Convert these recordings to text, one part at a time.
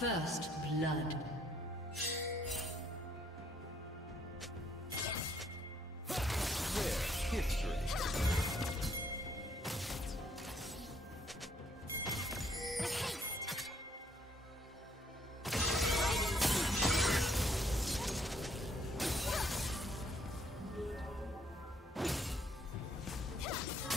First blood.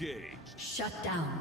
Engage. Shut down.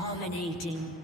Dominating.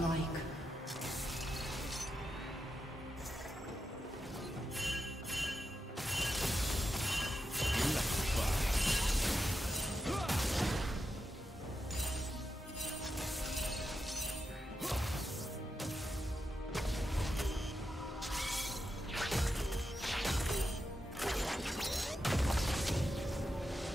Like.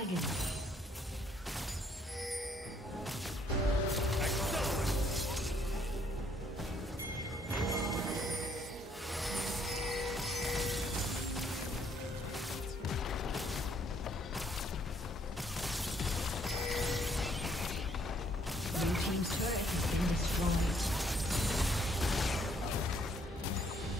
Dragon.